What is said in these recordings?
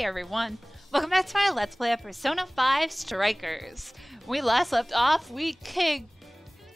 Hey everyone! Welcome back to my Let's Play of Persona 5 Strikers. When we last left off, we kick,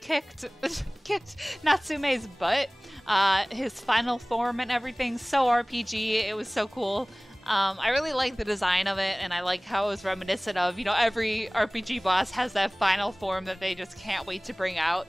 kicked kicked Natsume's butt. Uh, his final form and everything, so RPG, it was so cool. Um, I really like the design of it, and I like how it was reminiscent of, you know, every RPG boss has that final form that they just can't wait to bring out.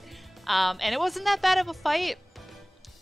Um, and it wasn't that bad of a fight.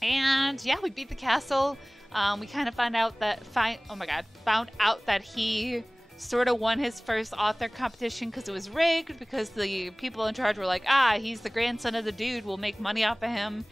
And yeah, we beat the castle. Um, we kind of found out that find oh my god found out that he sort of won his first author competition because it was rigged because the people in charge were like ah he's the grandson of the dude we'll make money off of him.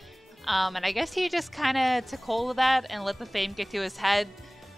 Um, and I guess he just kind of took hold of that and let the fame get to his head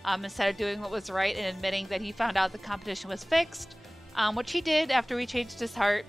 um, instead of doing what was right and admitting that he found out the competition was fixed um, which he did after we changed his heart.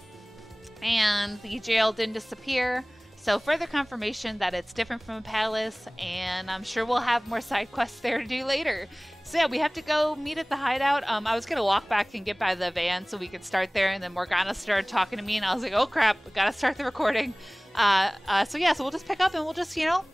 And the jail didn't disappear so further confirmation that it's different from a palace, and I'm sure we'll have more side quests there to do later. So yeah, we have to go meet at the hideout. Um, I was gonna walk back and get by the van so we could start there, and then Morgana started talking to me, and I was like, oh crap, we gotta start the recording. Uh, uh, so yeah, so we'll just pick up and we'll just, you know,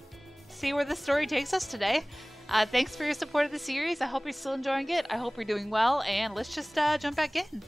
see where the story takes us today. Uh, thanks for your support of the series. I hope you're still enjoying it. I hope you're doing well, and let's just uh, jump back in.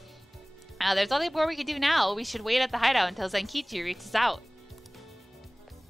Uh, there's nothing more we can do now. We should wait at the hideout until Zenkichi reaches out.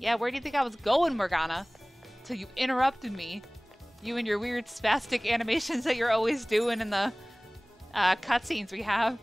Yeah, where do you think I was going, Morgana? Till you interrupted me. You and your weird spastic animations that you're always doing in the uh, cutscenes we have.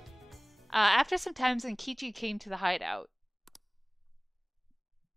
Uh, after some time, Zenkichi came to the hideout.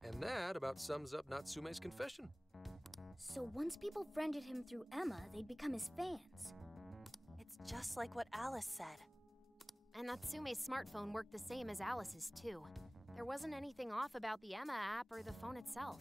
And that about sums up Natsume's confession. So once people friended him through Emma, they'd become his fans. It's just like what Alice said. And Natsume's smartphone worked the same as Alice's, too. There wasn't anything off about the Emma app or the phone itself.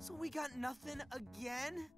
So we got nothing again?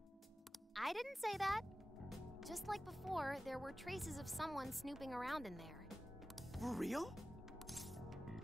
I didn't say that. Just like before, there were traces of someone snooping around in there. For real?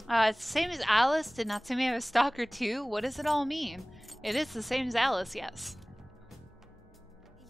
Uh, it's the same as Alice. Did not Natsume have a stalker too? What does it all mean? It is the same as Alice, yes.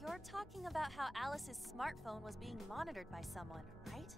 You're talking about how Alice's smartphone was being monitored by someone, right?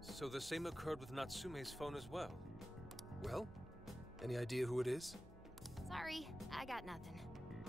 So the same occurred with Natsume's phone as well? Well, any idea who it is? Sorry, I got nothing.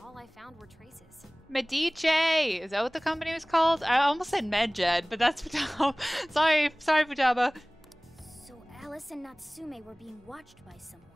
All I found were traces. Medici! Is that what the company was called? I almost said Medjed, but that's Futaba. sorry, sorry, Futaba. So Alice and Natsume were being watched by someone.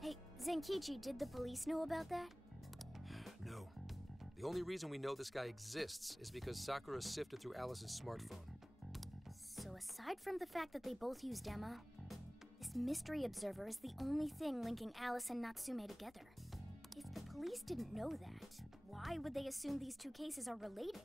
Hey, Zenkichi, did the police know about that? No. The only reason we know this guy exists is because Sakura sifted through Alice's smartphone. So aside from the fact that they both used Emma, this mystery observer is the only thing linking Alice and Natsume together. If the police didn't know that, why would they assume these two cases are related?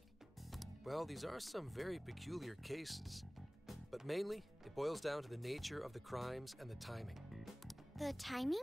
Well, these are some very peculiar cases. But mainly, it boils down to the nature of the crimes and the timing. The timing?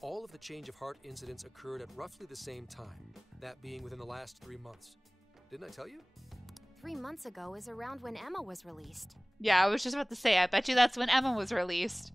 All of the change of heart incidents occurred at roughly the same time, that being within the last three months. Didn't I tell you? Three months ago is around when Emma was released. Yeah, I was just about to say, I bet you that's when Emma was released.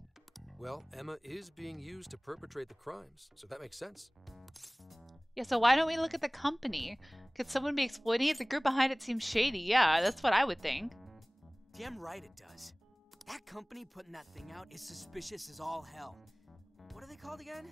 Well, Emma is being used to perpetrate the crimes, so that makes sense. Yeah, so why don't we look at the company? Could someone be exploiting it? The group behind it seems shady. Yeah, that's what I would think. Damn right it does. That company putting that thing out is suspicious as all hell. What are they called again?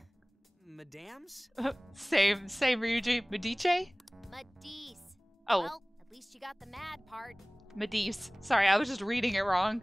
Madams? same, same Ryuji. Medici? Medice. Oh. Well, at least you got the mad part. Medice. Sorry, I was just reading it wrong.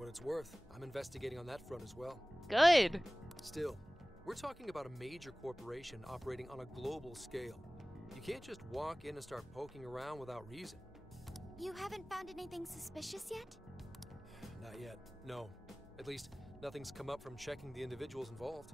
For what it's worth, I'm investigating on that front as well. Good. Still, we're talking about a major corporation operating on a global scale. You can't just walk in and start poking around without reason. You haven't found anything suspicious yet? Not yet, no. At least, nothing's come up from checking the individuals involved.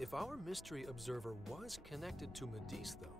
If our mystery observer was connected to Madicce, though,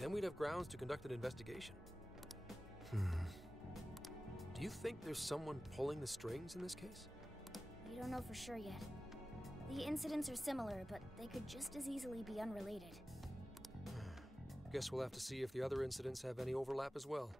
then we'd have grounds to conduct an investigation. Hmm. Do you think there's someone pulling the strings in this case? We don't know for sure yet. The incidents are similar, but they could just as easily be unrelated. Guess we'll have to see if the other incidents have any overlap as well.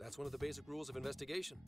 That's one of the basic rules of investigation.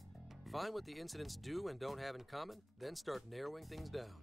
Find what the incidents do and don't have in common, then start narrowing things down.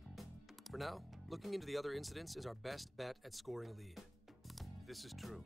For now, looking into the other incidents is our best bet at scoring a lead. This is true.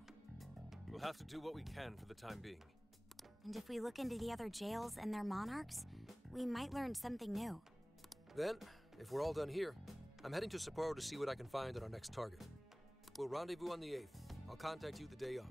We'll have to do what we can for the time being. And if we look into the other jails and their monarchs, we might learn something new. Then, if we're all done here, I'm heading to Sapporo to see what I can find at our next target. We'll rendezvous on the 8th. I'll contact you the day of.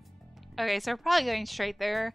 Okay, so we're probably going straight there.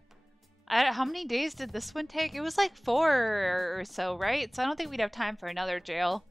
I, how many days did this one take? It was like four or so, right? So I don't think we'd have time for another jail.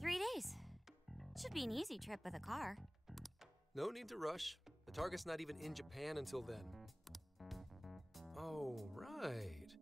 Three days. Should be an easy trip with a car. No need to rush. The target's not even in Japan until then. Oh, right.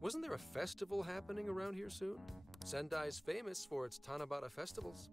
Wasn't there a festival happening around here soon? Sendai's famous for its Tanabata festivals.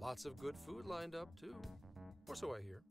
Lots of good food lined up, too. Or so I hear.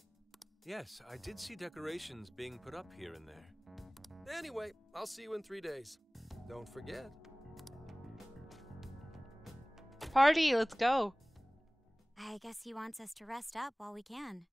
Yes, I did see decorations being put up here and there. Anyway, I'll see you in three days. Don't forget. Party, let's go. I guess he wants us to rest up while we can.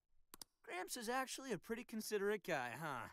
Gramps is actually a pretty considerate guy, huh?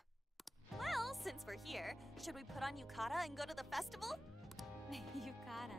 Well, since we're here, should we put on yukata and go to the festival? Yukata.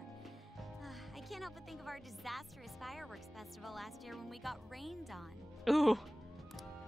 Uh, I can't help but think of our disastrous fireworks festival last year when we got rained on. Ooh.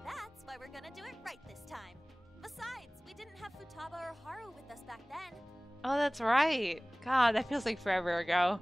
That's why we're gonna do it right this time. Besides, we didn't have Futaba or Haru with us back then. Oh, that's right. God, that feels like forever ago.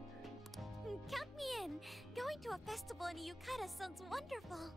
Count me in. Going to a festival in a yukata sounds wonderful.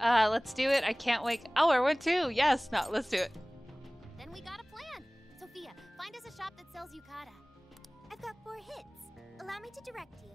Uh, let's do it. I can't wait. Oh, I went too. Yes, no, let's do it. Then we got a plan. Sophia, find us a shop that sells yukata. I've got four hits. Allow me to direct you.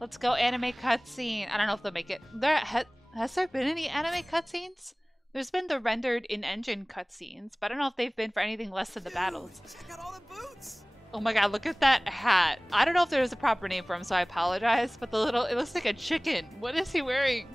Let's go anime cutscene. I don't know if they'll make it. There ha has there been any anime cutscenes? There's been the rendered in-engine cutscenes, but I don't know if they've been for anything less than the Dude, battles. Check out all the boots! Oh my god, look at that hat. I don't know if there's a proper name for him, so I apologize, but the little it looks like a chicken. What is he wearing?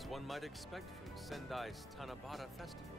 As one might expect from Sendai's Tanabata Festival.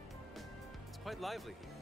It's quite lively here.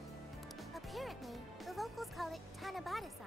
Apparently, the locals call it Tanabata-san,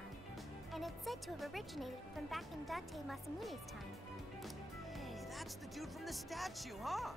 and it's said to have originated from back in Date Masamune's time. Hey, that's the dude from the statue, huh?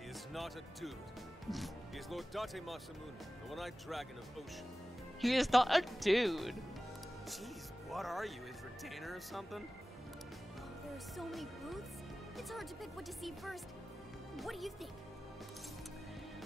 He is not a dude. He is Lord Date Masamune, the one-eyed dragon of Oshu. He is not a dude. Jeez, what are you, his retainer or something? Oh, there are so many booths. It's hard to pick what to see first. What do you think?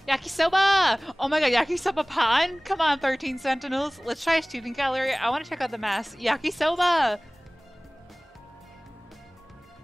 Yakisoba! Oh my god, Yakisoba Pan? Come on, 13 Sentinels. Let's try a student gallery. I want to check out the mask. Yakisoba!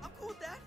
I'm cool with that.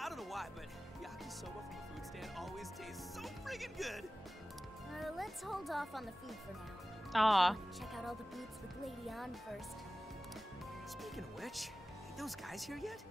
I don't know why, but yakisoba from the food stand always tastes so friggin' good. Uh, let's hold off on the food for now. Aw. Check out all the booths with Lady Ann first. Speaking of which, ain't those guys here yet?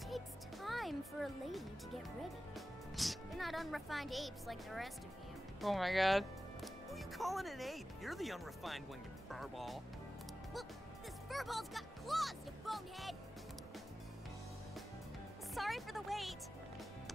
It takes time for a lady to get ready. They're not unrefined apes like the rest of you. Oh my god. Who are you calling an ape? You're the unrefined one, you furball. Well, this furball's got claws, you bonehead! Sorry for the wait.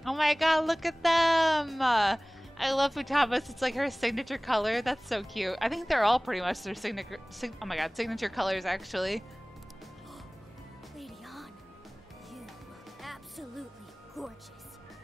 Oh my god, look at them! Uh, I love Futaba's. It's like her signature color. That's so cute. I think they're all pretty much their signature. Sig- oh my god, signature colors actually.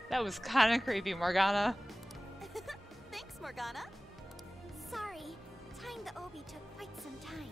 That was kind of creepy, Morgana. Thanks, Morgana. Sorry, tying the obi took quite some time.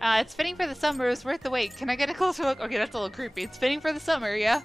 Uh, it's fitting for the summer. It's worth the wait. Can I get a closer look? Okay, that's a little creepy. It's fitting for the summer, yeah?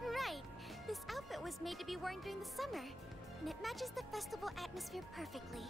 Right, this outfit was made to be worn during the summer, and it matches the festival atmosphere perfectly.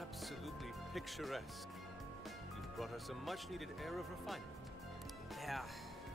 Absolutely picturesque. You've brought us a much-needed air of refinement. Yeah,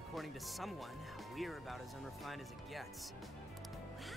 according to someone, we're about as unrefined as it gets.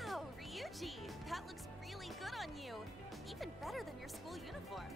Wow, Ryuji, that looks really good on you. Even better than your school uniform.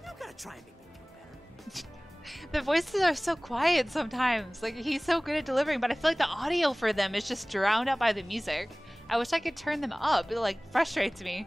You don't gotta try and make me feel better. The voices are so quiet sometimes. Like, he's so good at delivering, but I feel like the audio for them is just drowned out by the music. I wish I could turn them up. It, like, frustrates me.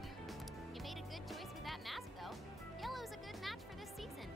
You made a good choice with that mask, though. Yellow's a good match for this season.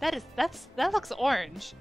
That is, that's, that looks orange.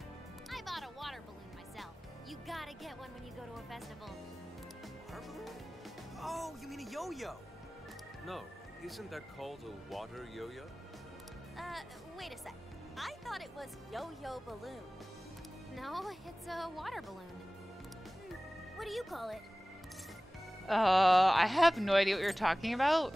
Oh, you mean a yo-yo? No, isn't that called a water yo-yo? Uh, wait a sec. I thought it was yo-yo balloon. No, it's a water balloon. What do you call it? Uh, I have no idea what you're talking about.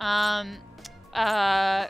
Um, uh,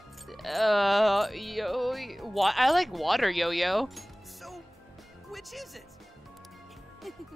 uh, yo, wa- I like water yo-yo. So, which is it?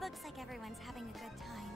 Looks like everyone's having a good time.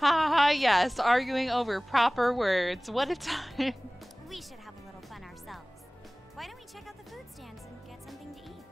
Ha ha, yes, arguing over proper words. What a time. We should have a little fun ourselves. Why don't we check out the food stands and get something to eat?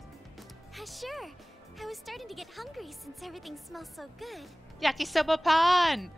Uh, sure. I was starting to get hungry since everything smells so good. Yakisoba pan!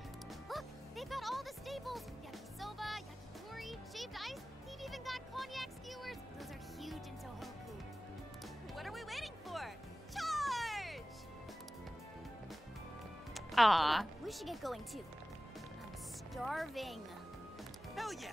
Look, they've got all the staples. Yakisoba, yakitori, shaved ice. They've even got konjac skewers Ah. We should get going too. I'm starving. Hell yeah!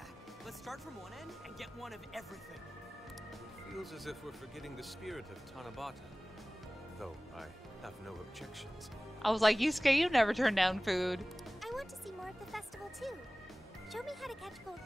Let's start from one end and get one of everything. Feels as if we're forgetting the spirit of Tanabata. Though I have no objections. I was like, Yusuke, you never turn down food. I want to see more of the festival too. Show me how to catch goldfish.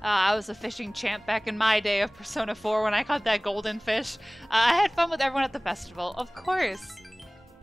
Uh, I was a fishing champ back in my day of Persona 4 when I caught that golden fish. Uh, I had fun with everyone at the festival. Of course.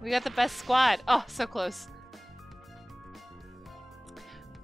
We got the best squad. Oh, so close.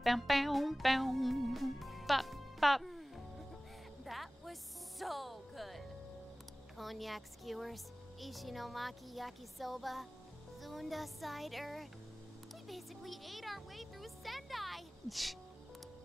Bam, bam, bam. Bop, bop. Hmm, that was so good. Konjac skewers, Ishinomaki yakisoba, Zunda cider. We basically ate our way through Sendai.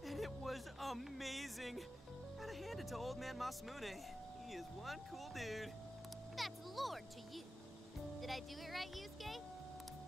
And it was amazing. Gotta hand it to old man Masamune. He is one cool dude. That's lord to you. Did I do it right, Yusuke?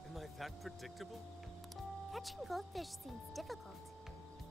Am I that predictable? Catching goldfish seems difficult.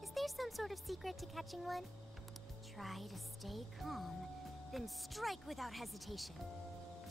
Is there some sort of secret to catching one? Try to stay calm, then strike without hesitation.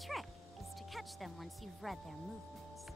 Trick is to catch them once you've read their movements.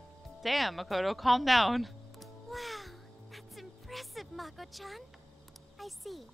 Damn, Makoto, calm down. Wow, that's impressive, Mako-chan. I see.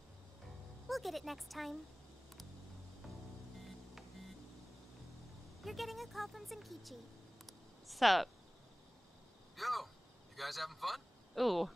We'll get it next time. You're getting a call from Zenkichi. Sup? Yo, you guys having fun? Ooh.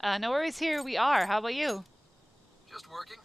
Uh, no worries here. We are. How about you? Just working?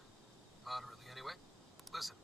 Moderately, anyway. Listen,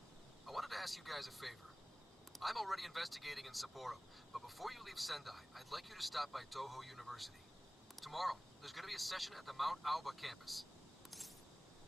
I wanted to ask you guys a favor. I'm already investigating in Sapporo, but before you leave Sendai, I'd like you to stop by Toho University. Tomorrow, there's going to be a session at the Mount Aoba campus.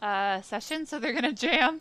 Uh, session? So they're gonna jam?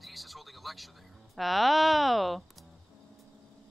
The CEO of Madicce is holding a lecture there. Oh.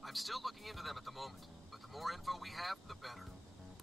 I'm still looking into them at the moment, but the more info we have, the better.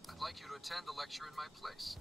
I'd like you to attend the lecture in my place.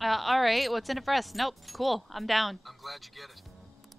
Uh, alright. What's in it for us? Nope. Cool. I'm down. I'm glad you get it.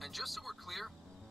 And just so we're clear,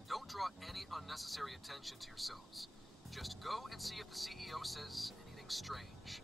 don't draw any unnecessary attention to yourselves. Just go and see if the CEO says anything strange.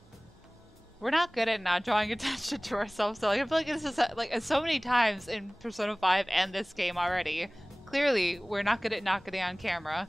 We're not good at not drawing attention to ourselves, so like, I feel like this is uh, like so many times in Persona 5 and this game already. Clearly, we're not good at not getting on camera.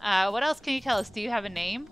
Uh, what else can you tell us? Do you have a name?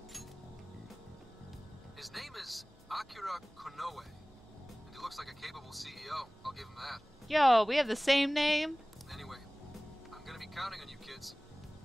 His name is Akira Konoe, and he looks like a capable CEO. I'll give him that. Yo, we have the same name. Anyway, I'm gonna be counting on you kids.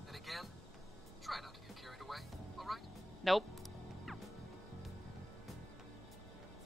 And again, try not to get carried away, alright? Nope.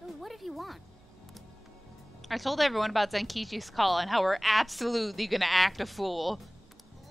So what did he want? I told everyone about Zenkichi's call and how we're absolutely gonna act a fool.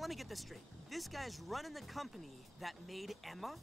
Let me get this straight. This guy's running the company that made Emma?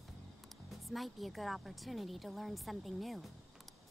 This might be a good opportunity to learn something new.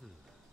Hmm.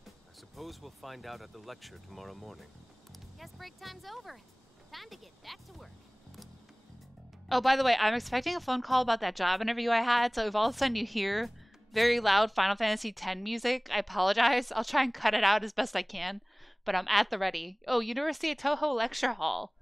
I suppose we'll find out at the lecture tomorrow morning. Guess break time's over. Time to get back to work. Oh, by the way, I'm expecting a phone call about that job interview I had, so if all of a sudden you hear very loud Final Fantasy X music, I apologize. I'll try and cut it out as best I can, but I'm at the ready. Oh, University of Toho Lecture Hall.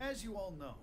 As you all know,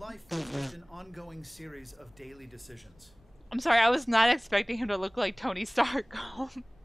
life is an ongoing series of daily decisions. I'm sorry, I was not expecting him to look like Tony Stark.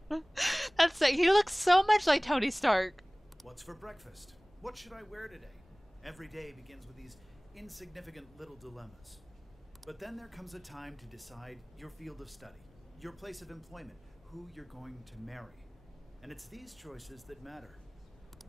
That's it. He looks so much like Tony Stark. What's for breakfast? What should I wear today? Every day begins with these insignificant little dilemmas. But then there comes a time to decide your field of study, your place of employment, who you're going to marry. And it's these choices that matter.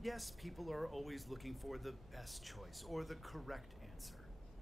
Yes, people are always looking for the best choice or the correct answer.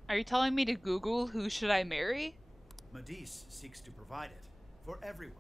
Are you telling me to Google who should I marry? Madicce seeks to provide it for everyone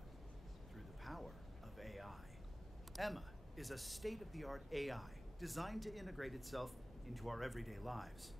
through the power of AI. Emma is a state of the art AI designed to integrate itself into our everyday lives.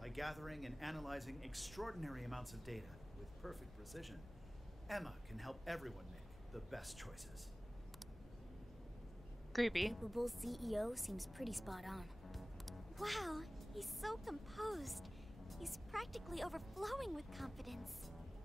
By gathering and analyzing extraordinary amounts of data with perfect precision, Emma can help everyone make the best choices. Creepy. Capable CEO seems pretty spot on. Wow, he's so composed. He's practically overflowing with confidence.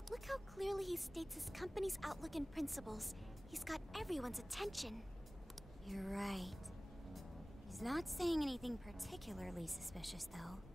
Look how clearly he states his company's outlook and principles. He's got everyone's attention. You're right. He's not saying anything particularly suspicious, though.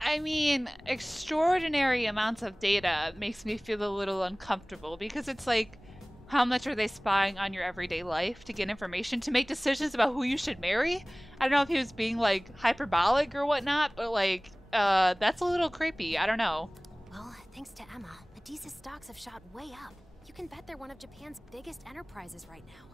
I mean, extraordinary amounts of data makes me feel a little uncomfortable because it's like, how much are they spying on your everyday life to get information to make decisions about who you should marry? I don't know if he was being like hyperbolic or whatnot, but like, uh, that's a little creepy. I don't know. Well, thanks to Emma, Madicce's stocks have shot way up. You can bet they're one of Japan's biggest enterprises right now.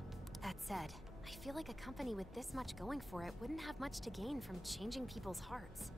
That said, I feel like a company with this much going for it wouldn't have much to gain from changing people's hearts.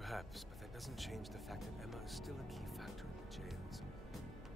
Perhaps, but that doesn't change the fact that Emma is still a key factor in the jails.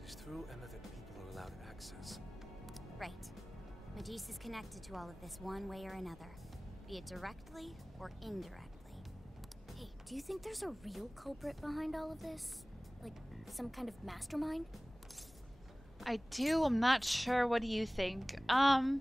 It is through Emma that people are allowed access. Right. Madicce is connected to all of this one way or another, be it directly or indirectly. Hey, do you think there's a real culprit behind all of this? Like, some kind of mastermind? I do. I'm not sure. What do you think? Um,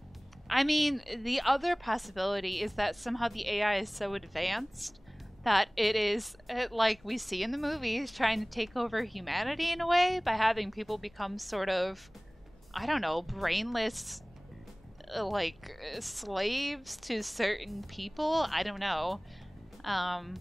I mean, the other possibility is that somehow the AI is so advanced that it is, eh, like we see in the movies, trying to take over humanity in a way by having people become sort of, I don't know, brainless, uh, like uh, slaves to certain people. I don't know. Um,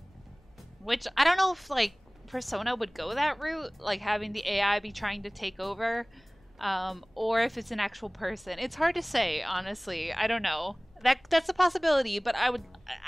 which I don't know if like Persona would go that route, like having the AI be trying to take over, um, or if it's an actual person. It's hard to say, honestly. I don't know. That that's a possibility, but I would.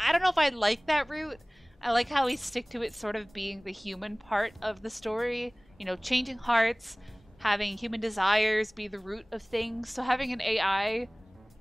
I don't know if I like that route. I like how we stick to it sort of being the human part of the story. You know, changing hearts, having human desires be the root of things. So having an AI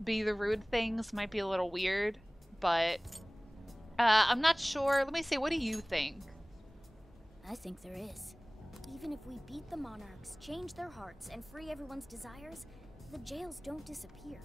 be the root of things might be a little weird, but uh, I'm not sure. Let me see. What do you think? I think there is. Even if we beat the monarchs, change their hearts, and free everyone's desires, the jails don't disappear.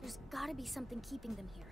There's gotta be something keeping them here.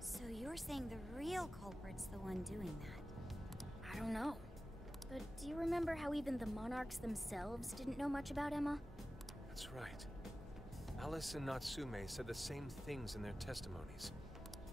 So you're saying the real culprit's the one doing that? I don't know. But do you remember how even the monarchs themselves didn't know much about Emma? That's right. Alice and Natsume said the same things in their testimonies.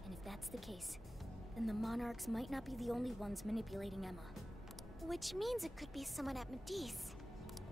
And if that's the case, then the monarchs might not be the only ones manipulating Emma. Which means it could be someone at Madicce's.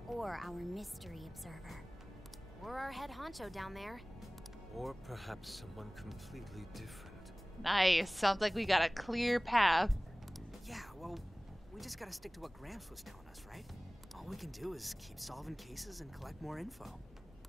Or our mystery observer. Or our head honcho down there. Or perhaps someone completely different. Nice. Sounds like we got a clear path. Yeah, well, we just gotta stick to what Gramps was telling us, right? All we can do is keep solving cases and collect more info.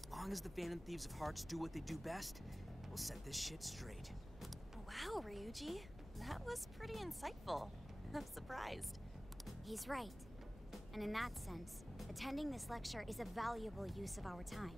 As long as the Phantom Thieves of Hearts do what they do best, we'll set this shit straight. Wow, Ryuji. That was pretty insightful. I'm surprised. He's right. And in that sense, attending this lecture is a valuable use of our time.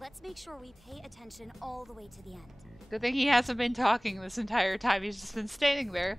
Let's make sure we pay attention all the way to the end. Good thing he hasn't been talking this entire time. He's just been standing there.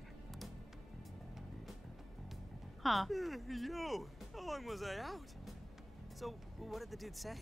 Huh. Yo, how long was I out? So, what did the dude say?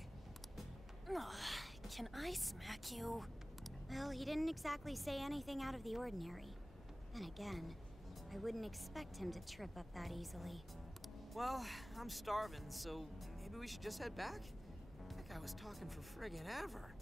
Can I smack you? Well, he didn't exactly say anything out of the ordinary. Then again, I wouldn't expect him to trip up that easily. Well, I'm starving, so maybe we should just head back? That guy was talking for friggin' ever.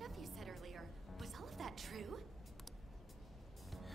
Stuff you said earlier, was all of that true?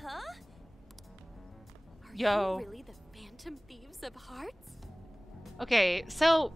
Huh? Are Yo. you really the Phantom Thieves of Hearts? Okay, so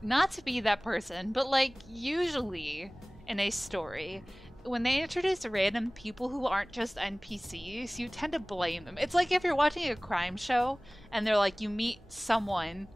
not to be that person, but like usually in a story, when they introduce random people who aren't just NPCs, you tend to blame them. It's like if you're watching a crime show and they're like, you meet someone,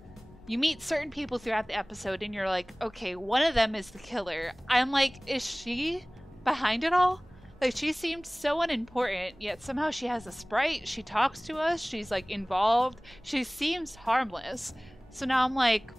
you meet certain people throughout the episode, and you're like, okay, one of them is the killer. I'm like, is she behind it all? Like, she seemed so unimportant, yet somehow she has a sprite, she talks to us, she's like involved, she seems harmless. So now I'm like,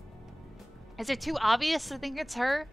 is it too obvious to think it's her?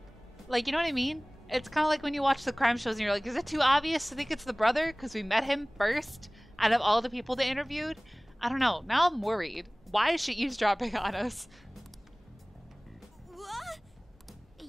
Like, you know what I mean? It's kind of like when you watch the crime shows and you're like, is it too obvious to think it's the brother because we met him first out of all the people they interviewed? I don't know. Now I'm worried. Why is she eavesdropping on us?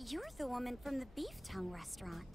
You're the woman from the Beef Tongue restaurant.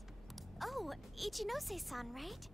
Oh, Ichinose-san, right?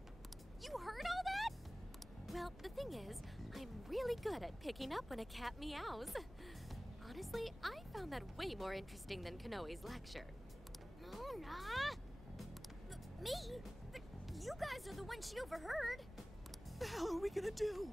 You heard all that? Well, the thing is, I'm really good at picking up when a cat meows. Honestly, I found that way more interesting than Konoe's lecture. Mona! Me? But you guys are the ones she overheard. The hell are we gonna do?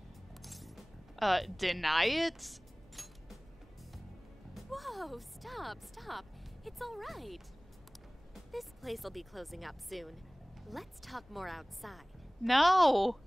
Uh, deny it? Whoa, stop, stop. It's all right. This place will be closing up soon. Let's talk more outside. No.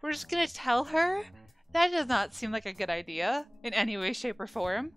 We're just gonna tell her? That does not seem like a good idea in any way, shape, or form.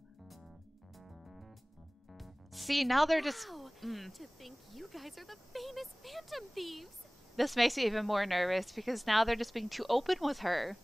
See, now they're just. Wow, Mm. To think you guys are the famous Phantom Thieves. This makes me even more nervous because now they're just being too open with her.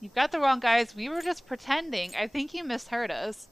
You've got the wrong guys. We were just pretending. I think you misheard us.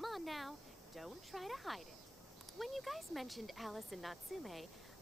Come on now, don't try to hide it. When you guys mentioned Alice and Natsume,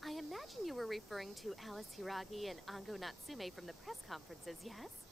I imagine you were referring to Alice Hiiragi and Ango Natsume from the press conferences, yes?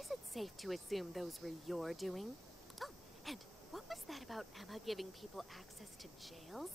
Is it safe to assume those were your doing? Oh, and what was that about Emma giving people access to jails?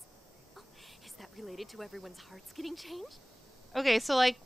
Oh, is that related to everyone's hearts getting changed? Okay, so like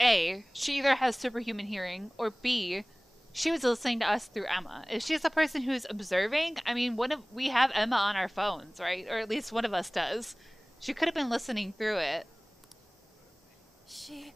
A, she either has superhuman hearing, or B, she was listening to us through Emma. If she's a person who's observing, I mean, one of we have Emma on our phones, right? Or at least one of us does. She could have been listening through it. She.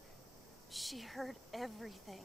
she heard everything.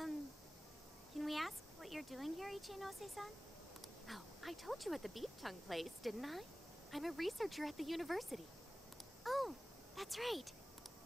Um, can we ask what you're doing here, Ichinose-san? Oh, I told you at the beef tongue place, didn't I? I'm a researcher at the university. Oh, that's right.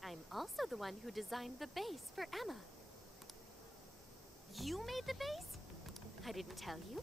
I'm also the one who designed the base for Emma. You made the base? I didn't tell you.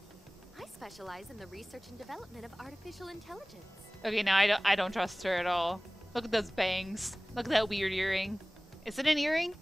I specialize in the research and development of artificial intelligence. Okay, now I don't I don't trust her at all. Look at those bangs. Look at that weird earring. Is it an earring?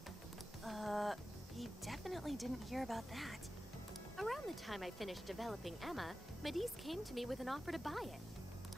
Uh, he definitely didn't hear about that. Around the time I finished developing Emma, Madicce came to me with an offer to buy it.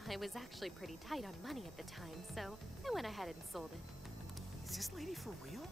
I was actually pretty tight on money at the time, so I went ahead and sold it. Is this lady for real?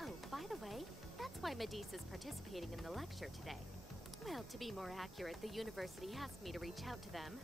Oh, by the way, that's why Madicce is participating in the lecture today. Well, to be more accurate, the university asked me to reach out to them.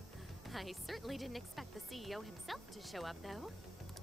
I certainly didn't expect the CEO himself to show up, though.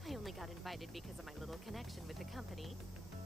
I only got invited because of my little connection with the company.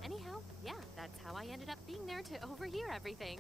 Anyhow, yeah, that's how I ended up being there to overhear everything.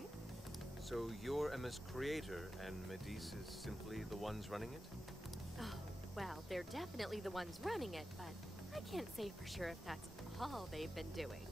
So you're Emma's creator, and Madicce is simply the ones running it? Oh, well, they're definitely the ones running it, but I can't say for sure if that's all they've been doing.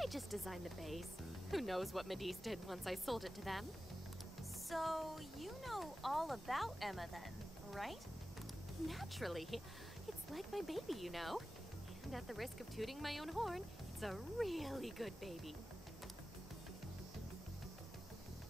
I just designed the base. Who knows what Madicce did once I sold it to them? So, you know all about Emma then, right? Naturally. It's like my baby, you know. And at the risk of tooting my own horn, it's a really good baby.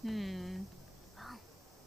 Hmm. Well,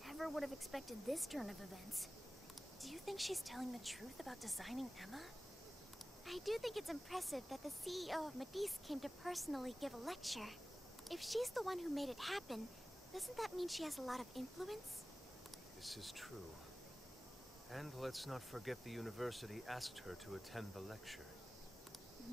never would have expected this turn of events. Do you think she's telling the truth about designing Emma? I do think it's impressive that the CEO of Madicce came to personally give a lecture. If she's the one who made it happen, doesn't that mean she has a lot of influence? This is true. And let's not forget the university asked her to attend the lecture.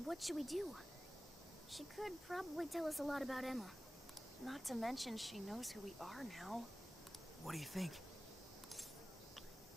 What should we do? She could probably tell us a lot about Emma. Not to mention she knows who we are now. What do you think?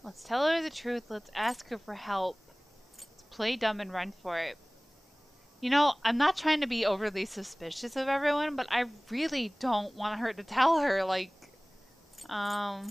Let's tell her the truth. Let's ask her for help. Let's play dumb and run for it. You know, I'm not trying to be overly suspicious of everyone, but I really don't want her to tell her, like, um,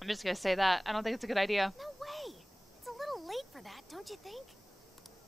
I'm just gonna say that. I don't think it's a good idea. No way! It's a little late for that, don't you think?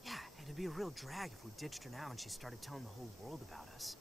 Yeah, it'd be a real drag if we ditched her now and she started telling the whole world about us.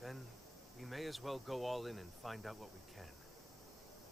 Then we may as well go all in and find out what we can.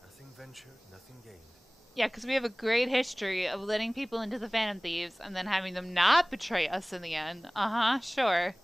Nothing ventured, nothing gained. Yeah, because we have a great history of letting people into the Phantom Thieves and then having them not betray us in the end. Uh huh, sure.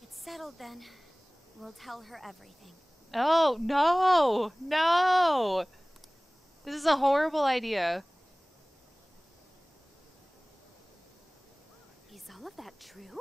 It's settled then. We'll tell her everything. Oh, no! No! This is a horrible idea. Is all of that true?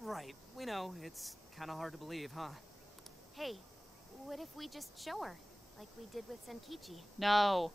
Right, we know. It's kind of hard to believe, huh? Hey, what if we just show her? Like we did with Zenkichi. No.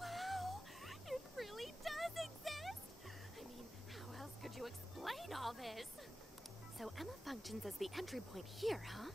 Wow! It really does exist! I mean, how else could you explain all this? So Emma functions as the entry point here, huh?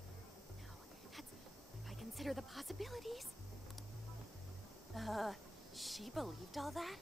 No, that's... if I consider the possibilities... Uh, she believed all that?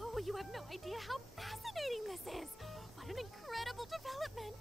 Oh, you have no idea how fascinating this is! What an incredible development!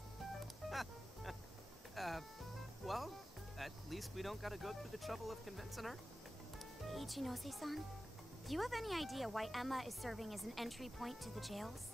uh, well, at least we don't gotta go through the trouble of convincing her. Ichinose-san, do you have any idea why Emma is serving as an entry point to the jails?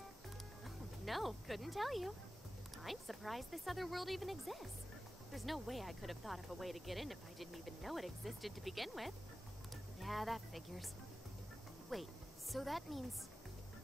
Oh, no, couldn't tell you. I'm surprised this other world even exists. There's no way I could have thought of a way to get in if I didn't even know it existed to begin with. Yeah, that figures. Wait, so that means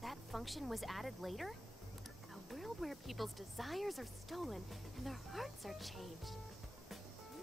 that function was added later? A world where people's desires are stolen and their hearts are changed.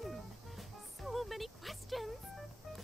Hmm, so many questions.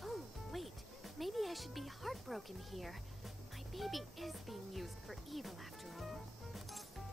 Oh, wait, maybe I should be heartbroken here. My baby is being used for evil after all.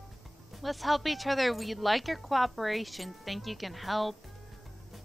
Let's help each other. We like your cooperation. Think you can help.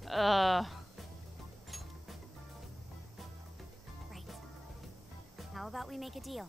Uh. Right. How about we make a deal?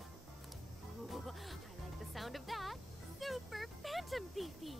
Ooh, I like the sound of that. Super Phantom Thiefy!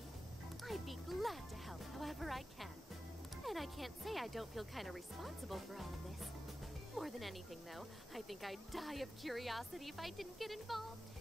I'd be glad to help however I can. And I can't say I don't feel kind of responsible for all of this. More than anything, though, I think I'd die of curiosity if I didn't get involved.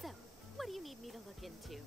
So, what do you need me to look into?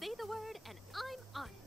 Say the word and I'm on it.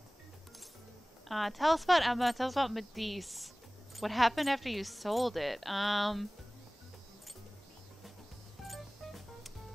Uh, tell us about Emma. Tell us about Medice. What happened after you sold it? Um.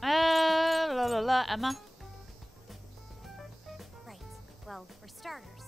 Uh, la la la, Emma. Right. Well, for starters,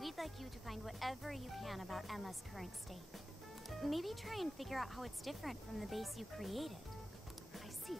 we'd like you to find whatever you can about Emma's current state. Maybe try and figure out how it's different from the base you created. I see.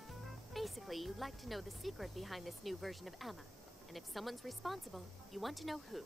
Basically, you'd like to know the secret behind this new version of Emma. And if someone's responsible, you want to know who.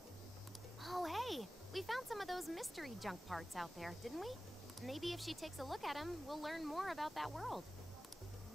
Oh, hey, we found some of those mystery junk parts out there, didn't we? Maybe if she takes a look at them, we'll learn more about that world.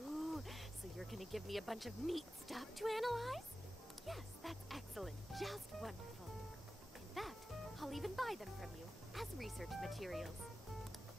Ooh, so you're gonna give me a bunch of neat stuff to analyze? Yes, that's excellent. Just wonderful. In fact, I'll even buy them from you as research materials.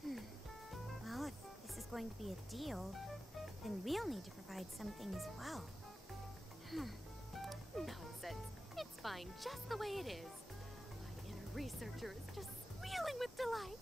Hmm. Well, if this is going to be a deal, then we'll need to provide something as well. Hmm. Nonsense. It's fine just the way it is. My inner researcher is just squealing with delight.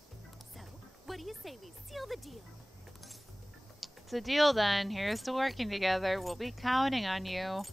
So, what do you say we seal the deal? It's a deal then. Here's to working together. We'll be counting on you.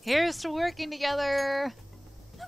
Here's to working together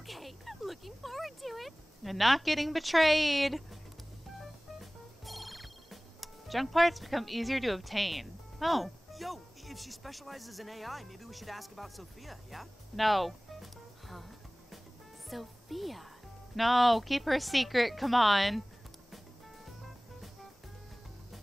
Okay, looking forward to it. and not getting betrayed. Junk parts become easier to obtain. Oh, Yo, if she specializes in AI, maybe we should ask about Sophia, yeah? no. Huh? Sophia. No, keep her secret. Come on.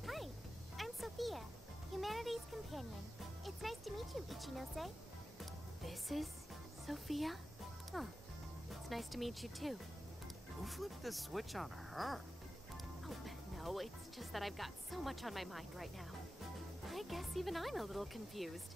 Hi, I'm Sophia, humanity's companion. It's nice to meet you, Ichinose. This is Sophia? Huh. It's nice to meet you too. Who flipped the switch on her? Oh, no, it's just that I've got so much on my mind right now. I guess even I'm a little confused.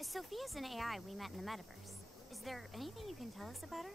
Sophia's an AI we met in the metaverse. Is there anything you can tell us about her?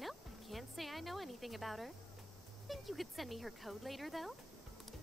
No, I can't say I know anything about her. Think you could send me her code later, though?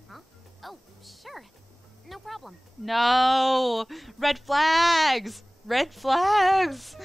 Huh? Oh, sure. No problem. No! Red flags! Red flags!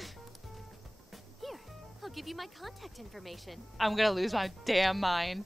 Here, I'll give you my contact information. I'm gonna lose my damn mind.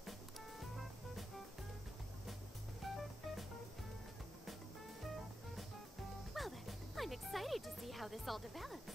Excited to see how this all develops.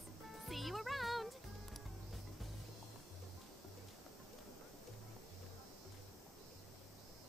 See you around!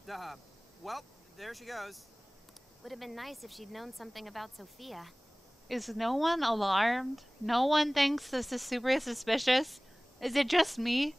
Uh, well, there she goes. Would have been nice if she'd known something about Sophia. Is no one alarmed? No one thinks this is super suspicious? Is it just me?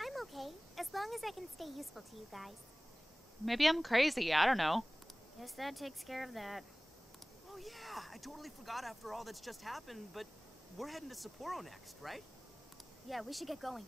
I'm okay, as long as I can stay useful to you guys. Maybe I'm crazy. I don't know. Guess that takes care of that. Oh yeah, I totally forgot after all that's just happened, but we're heading to Sapporo next, right? Yeah, we should get going.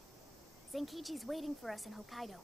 Zenkichi's waiting for us in Hokkaido.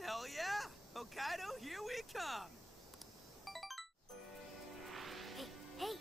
Hell yeah! Hokkaido, here we come! Hey,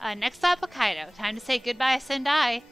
Uh, next stop, Hokkaido. Time to say goodbye, Sendai.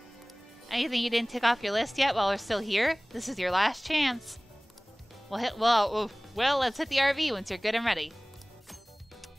Anything you didn't tick off your list yet while we're still here? This is your last chance. Well, hit well. Well, let's hit the RV once you're good and ready.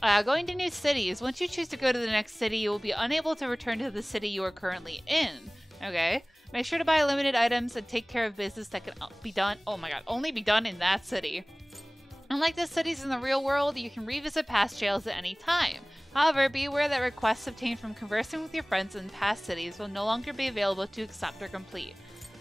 Uh, going to new cities. Once you choose to go to the next city, you will be unable to return to the city you are currently in. Okay. Make sure to buy limited items and take care of business that can be done. Oh my god, only be done in that city. Unlike the cities in the real world, you can revisit past jails at any time. However, be aware that requests obtained from conversing with your friends in past cities will no longer be available to accept or complete.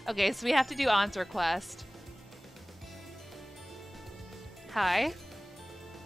Okay, so we have to do Ann's request. Hi.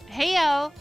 Heyo!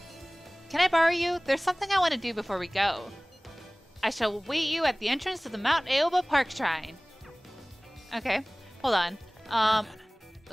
Can I borrow you? There's something I want to do before we go. I shall wait you at the entrance to the Mount Aoba Park Shrine. Okay, hold on. Um,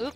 oop.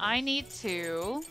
I need to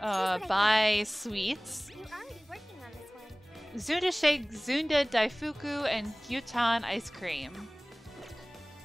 uh, buy sweets. You're already working on this one. Zunda Shake, Zunda Daifuku, and Gyutan ice cream.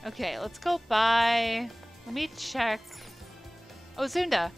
Okay, let's go buy. Let me check. Oh, Zunda.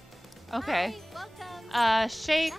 Okay. Hi, welcome. Uh, Shake,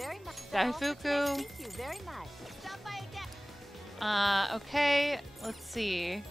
very much. for all the Daifuku. Thank you very much. Stop by again. Uh, okay, let's see.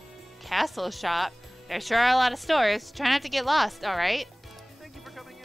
Castle shop. There sure are a lot of stores. Try not to get lost, alright? Thank you for coming in.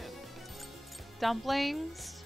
Dumplings?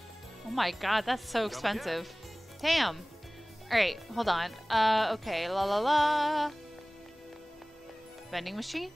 Oh my god, that's so expensive. Damn. Alright, hold on. Uh, okay, la la la. Vending machine?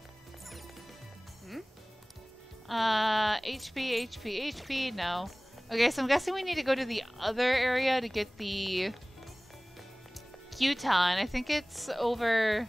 Hmm? Uh, HP, HP, HP, no. Okay, so I'm guessing we need to go to the other area to get the Gyutan. I think it's over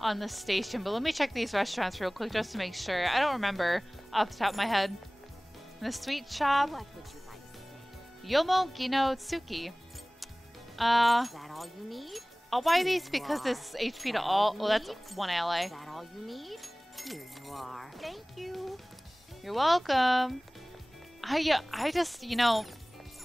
on the station, but let me check these restaurants real quick just to make sure. I don't remember off the top of my head. The sweet shop. What would you like? Yomo Gino Tsuki. Uh, Is that all you need? I'll buy these because this HP to all. Well, that's one ally. Is that all you need? Here you are. Thank you. You're welcome. I yeah, I just you know,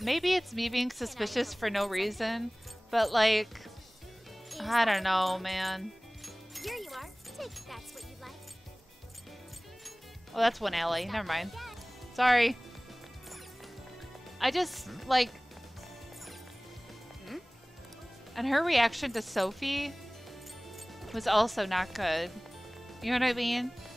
maybe it's me being suspicious for no reason, but like, I don't know, man. Here you are. Take that's what you'd like. Oh, that's one ally. Never mind. Sorry. I just hmm? like, hmm? and her reaction to Sophie was also not good. You know what I mean?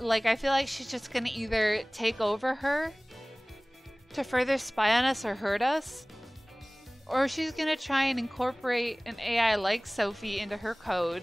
Like, I feel like she's just gonna either take over her to further spy on us or hurt us, or she's gonna try and incorporate an AI like Sophie into her code.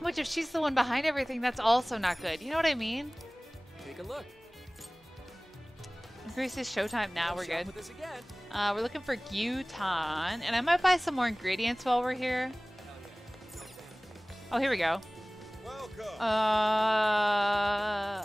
Which, if she's the one behind everything, that's also not good. You know what I mean? Take a look. Increase is showtime now. We're good. With us again. Uh, we're looking for Gyutan, and I might buy some more ingredients while we're here. Oh, here we go. Uh,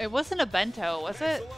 it wasn't a bento, was it?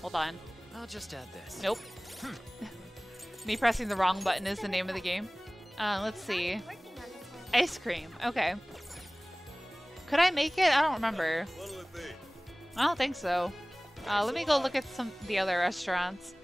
Hold on. I'll just add this. Nope. Me pressing the wrong button is the name of the game. Uh, let's see. Ice cream. Okay. Could I make it? I don't remember. I don't think so. Uh, let me go look at some the other restaurants.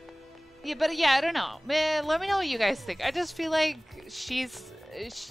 Yeah, but yeah, I don't know. Man, let me know what you guys think. I just feel like she's, sh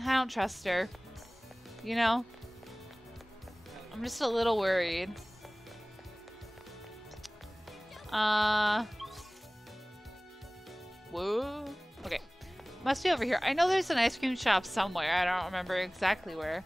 I don't trust her. You know? I'm just a little worried. Uh. Whoa. Okay. Must be over here. I know there's an ice cream shop somewhere. I don't remember exactly where.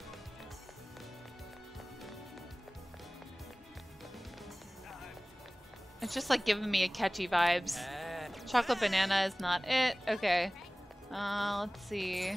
It's just like giving me a catchy vibes. Chocolate banana is not it. Okay. Uh, let's see.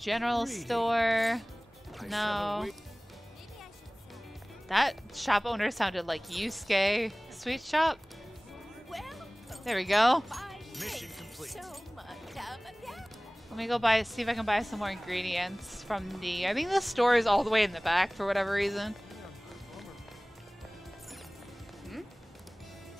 General store. No. That shop owner sounded like Yusuke. Sweet shop. There we go. Mission complete. Let me go buy, see if I can buy some more ingredients from the, I think the store is all the way in the back for whatever reason.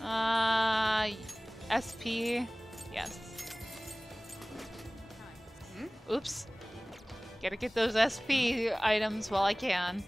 Uh, SP, yes. Oops. Gotta get those SP items while I can.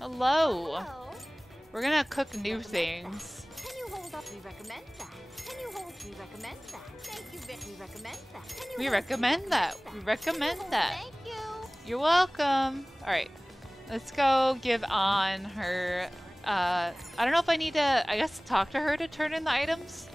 Hello. We're gonna cook new things. Can you hold up? We recommend that. Can you hold? We recommend that. Thank you, We recommend that. Can you We recommend that. We recommend that. Thank you. You're welcome. All right, let's go give on her. Uh, I don't know if I need to. I guess talk to her to turn in the items,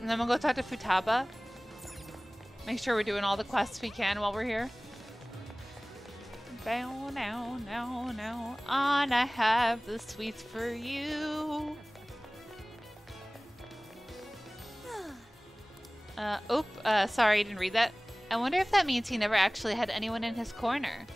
and then we'll go talk to Futaba. Make sure we're doing all the quests we can while we're here. Bow now, now, now, on I have the sweets for you. Uh, oop, uh, sorry, I didn't read that. I wonder if that means he never actually had anyone in his corner.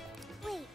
Wait,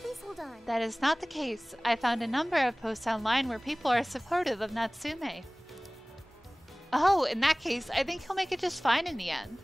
please hold on. That is not the case. I found a number of posts online where people are supportive of Natsume. Oh, in that case, I think he'll make it just fine in the end.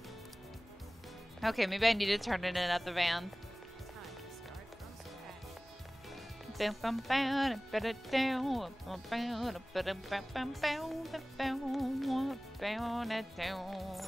Okay, maybe I need to turn it in at the van.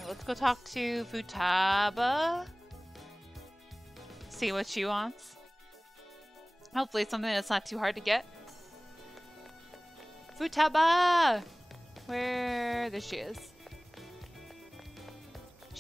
Let's go talk to Futaba. See what she wants. Hopefully something that's not too hard to get. Futaba! Where? There she is.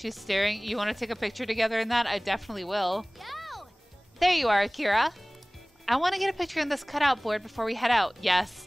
She's staring. You want to take a picture together in that? I definitely will. Yo! There you are, Akira. I want to get a picture on this cutout board before we head out. Yes.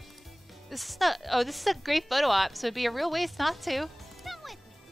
This is not. Oh, this is a great photo op, so it'd be a real waste not to.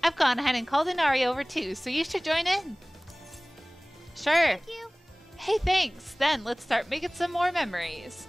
I've gone ahead and called Inari over too, so you should join in. Sure. Thank you. Hey, thanks. Then let's start making some more memories.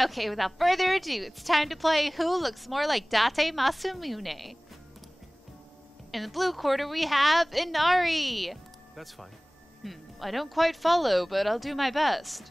Okay, without further ado, it's time to play Who Looks More Like Date Masamune. In the blue quarter, we have Inari. That's fine. Hmm, I don't quite follow, but I'll do my best.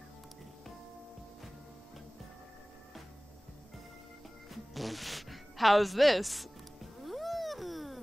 How's this?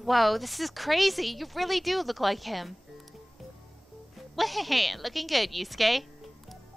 Whoa, this is crazy. You really do look like him. Looking good, Yusuke.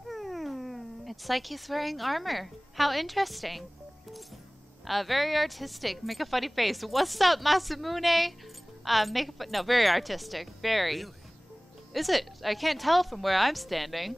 Hmm. It's like he's wearing armor. How interesting. Uh, very artistic. Make a funny face. What's up, Masamune? Uh, make a fu- no, very artistic. Very. Really? Is it? I can't tell from where I'm standing.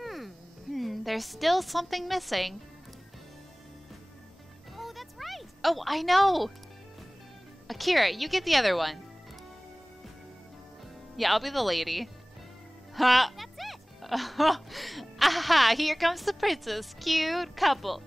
Hmm. Hmm, there's still something missing. Oh, that's right. Oh, I know! Akira, you get the other one. Yeah, I'll be the lady. Ha! That's it. Aha! Here comes the princess. Cute couple.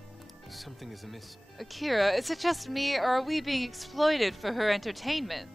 Something is amiss. Akira, is it just me, or are we being exploited for her entertainment?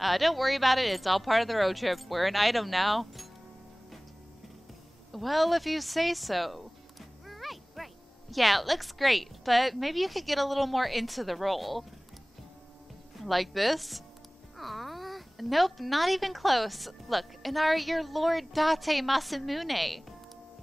Uh, don't worry about it. It's all part of the road trip. We're an item now. Well, if you say so. Right, right. Yeah, it looks great, but maybe you could get a little more into the role. Like this? Aww. Nope, not even close. Look, Inari, you're Lord Date Masamune.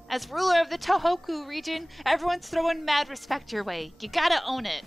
As ruler of the Tohoku region, everyone's throwing mad respect your way. You gotta own it.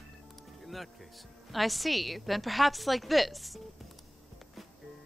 In that case, I see. Then perhaps like this.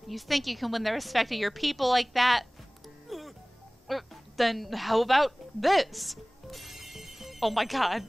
You think you can win the respect of your people like that? Uh, Then how about this? Oh my god.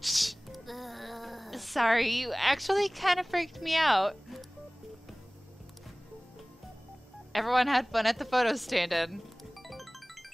Sh- Ugh. Sorry, you actually kind of freaked me out. Everyone had fun at the photo stand-in.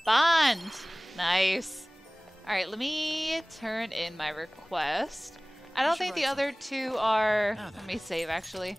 Bond! Nice. Alright, let me turn in my request. I don't think the other two are... Let me save, actually.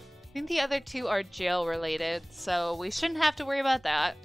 I think the other two are jail-related, so we shouldn't have to worry about that.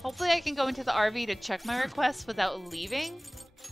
Hopefully I can go into the RV to check my request without leaving.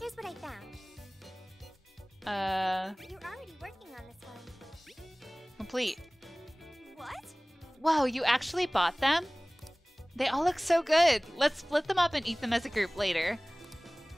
Here's what I found. Uh, You're already working on this one. complete. What? Whoa, you actually bought them? They all look so good. Let's split them up and eat them as a group later.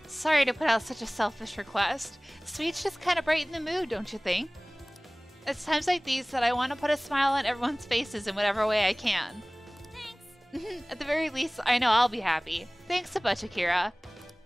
Sorry to put out such a selfish request. Sweets just kind of brighten the mood, don't you think? It's times like these that I want to put a smile on everyone's faces in whatever way I can. Thanks. At the very least, I know I'll be happy. Thanks a bunch, Akira.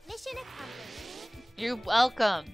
Mission accomplished. You're welcome.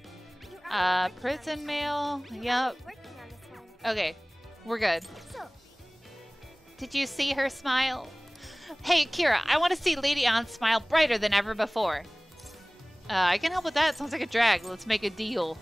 You're Uh, already working on prison mail. Yep. already working on this one. Okay, we're good. So, Did you see her smile? Hey, Kira, I want to see Lady Ann smile brighter than ever before. Uh, I can help with that. Sounds like a drag. Let's make a deal.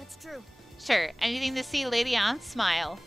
that's true. Sure, anything to see Lady Ann smile.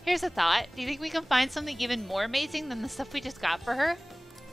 Here's a thought. Do you think we can find something even more amazing than the stuff we just got for her?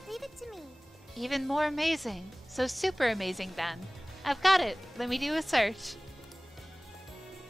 Leave it to me. Even more amazing. So super amazing then. I've got it. Let me do a search.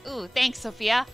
Ooh, thanks, Sophia.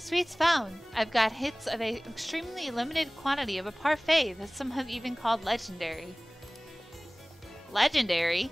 Sweets found. I've got hits of an extremely limited quantity of a parfait that some have even called legendary. Legendary?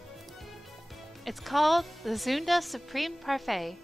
It's called the Zunda Supreme Parfait.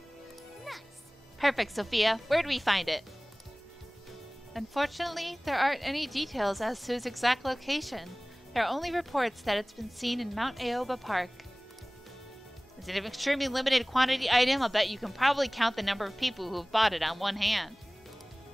Nice. Perfect, Sophia. Where do we find it? Unfortunately, there aren't any details as to its exact location. There are only reports that it's been seen in Mount Aoba Park. It's an extremely limited quantity item. I'll bet you can probably count the number of people who have bought it on one hand.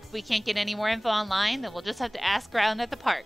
If we can't get any more info online, then we'll just have to ask around at the park.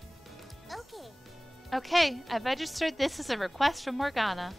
Okay. Okay, I've registered this as a request from Morgana.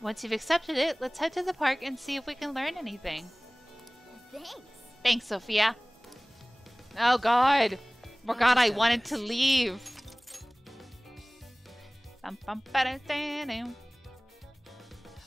Once you've accepted it, let's head to the park and see if we can learn anything. Thanks. Thanks, Sophia. Oh god. Morgana, I wanted to leave.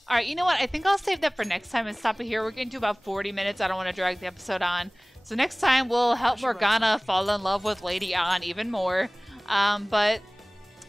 Ba-da-da-dum. Alright, you know what? I think I'll save that for next time and stop it here. We're getting to about 40 minutes. I don't want to drag the episode on. So next time we'll help Morgana fall in love with Lady Ann even more. Um, but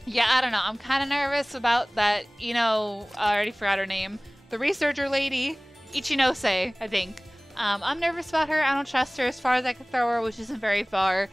yeah, I don't know. I'm kind of nervous about that. You know, I already forgot her name. The researcher lady, Ichinose, I think. Um, I'm nervous about her. I don't trust her as far as I can throw her, which isn't very far.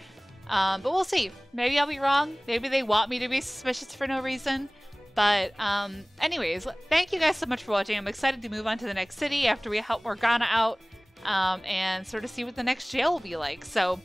Um, but we'll see. Maybe I'll be wrong. Maybe they want me to be suspicious for no reason. But um, anyways, thank you guys so much for watching. I'm excited to move on to the next city after we help Morgana out um, and sort of see what the next jail will be like. So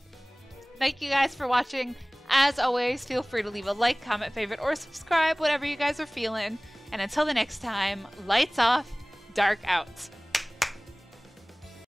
thank you guys for watching. As always, feel free to leave a like, comment, favorite, or subscribe, whatever you guys are feeling. And until the next time, lights off, dark out.